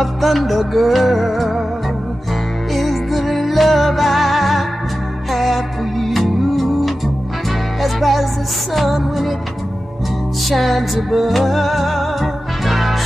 A Thunder Girl is the love I have for you. As bright as the sun when it shines above.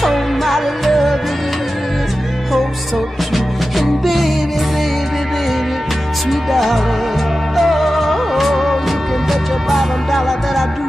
Oh, my love is oh so true. And baby, baby, baby, sweet darling, oh, you can bet your bottom dollar that I do.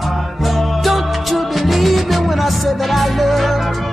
I Don't you believe me when I say that I love?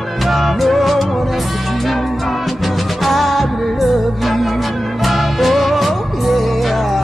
One else but you? I really love you. Yeah.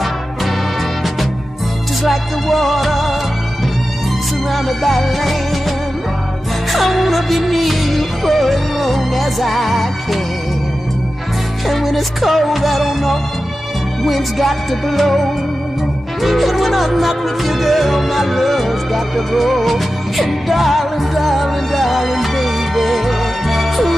Just like the water surrounded by land. I wanna be near you for as long as I can. And when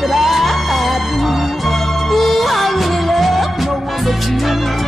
that I, do? Ooh, I really love no one but you.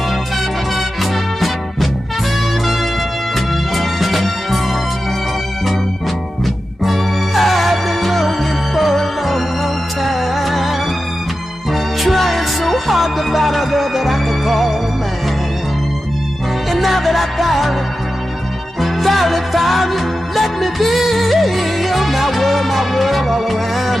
Oh, my world, my world all around.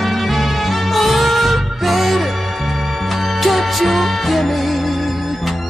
Oh, baby, can't you hear me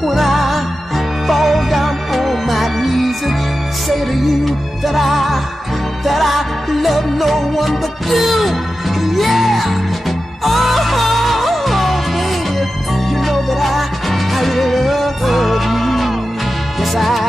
when I fall down on my knees and say to you that I, that I love no one but you? Yeah. Oh, baby, you know that I, I love you. Yes, I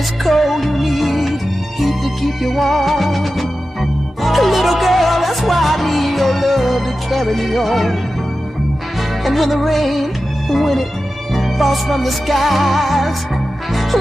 it's cold, you need heat to keep you warm. Little girl, that's why I need your love to carry me on. And when the rain, when it falls from the skies,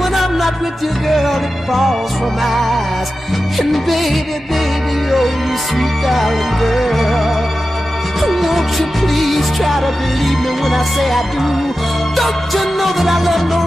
when I'm not with you, girl, it falls from my eyes. And baby, baby, oh, you sweet darling girl. Won't you please try to believe me when I say I do? Don't you know that I love you